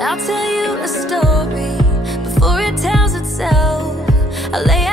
I'll tell you a story before it tells itself. I lay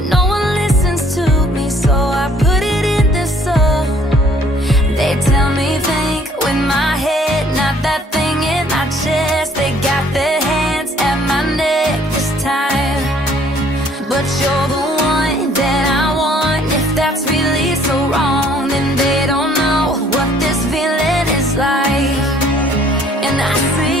And I see,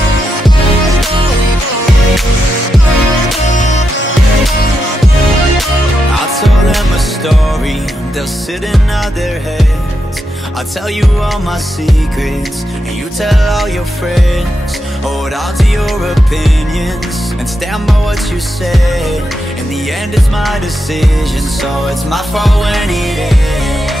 story, they'll sit nod their heads. I'll tell you all my secrets, and you tell all your friends. Hold on to your opinions, and stand by what you said. In the end, it's my decision, so it's my fault when it ends.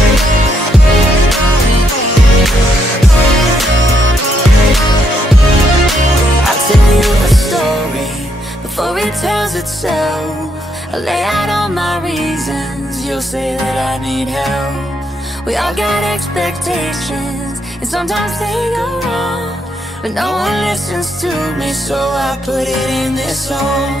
Before it tells itself. I lay out all my reasons. You'll say that I need help. We all got expectations, and sometimes they go wrong. But no one listens to me, so I put it in this song.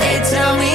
They tell me